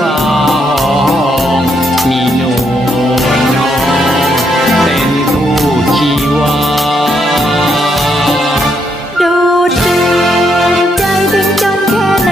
ว่างมีหนูนเป็นผู้ชีวาดูดดื่มใจถึงจนแค่ไหน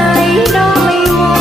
น้ไม่ว่า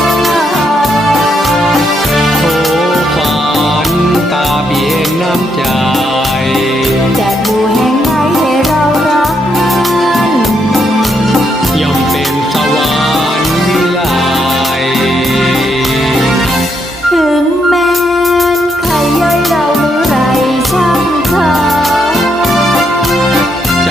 โถฝันตาเปียกน้ำใจแดดบูแห้ง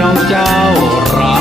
น้องเจ้ารา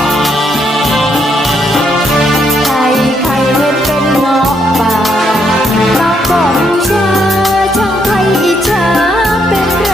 ใครใครเห็นเป็นนอกป่าเราก็บชาช่างใครอิจาเป็นไร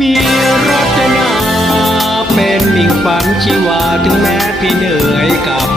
มีรัตนาเป็นมิ่งฝัชีวาถึงแม้พี่เหนื่อยกับ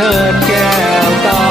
ถิดแก้วตา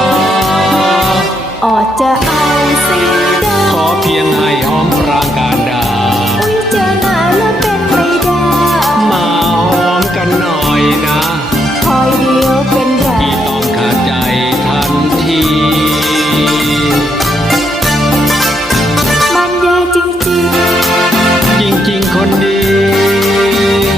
ออดจะเอาสิ่งใดขอเพียง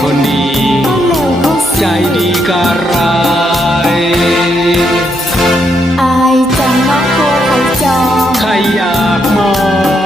คนดีใจดีกะไรอายจังนะโคไข่จองใครอยากมอ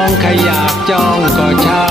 งใครอยากจ้องก็ช่า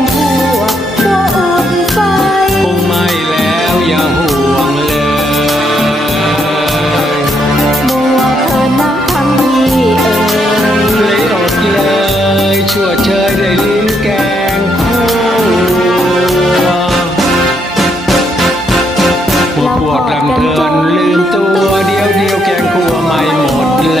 ลืมตัวเดียวเดียวแกงขัวไม่หมดเล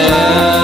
ย